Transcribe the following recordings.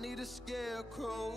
need a scarecrow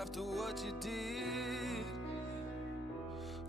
after what you did.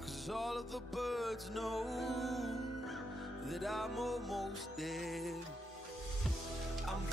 Cause all of the birds know that I'm almost dead. I'm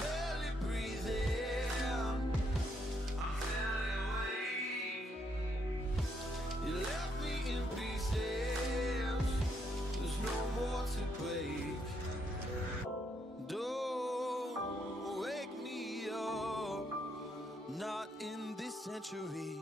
century.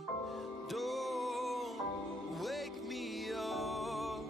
Don't wake me up.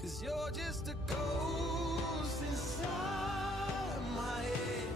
Cause you're just a ghost inside my head.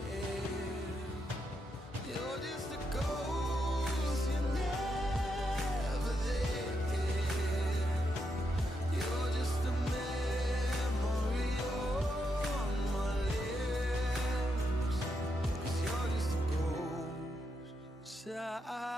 Head.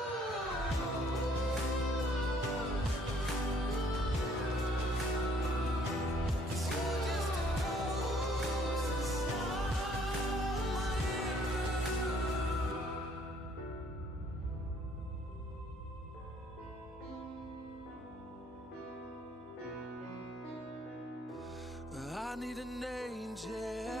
I need an angel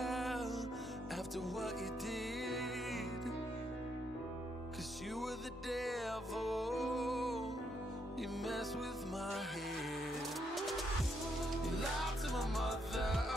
after what you did. Cause you were the devil. You mess with my head. You lied to my mother.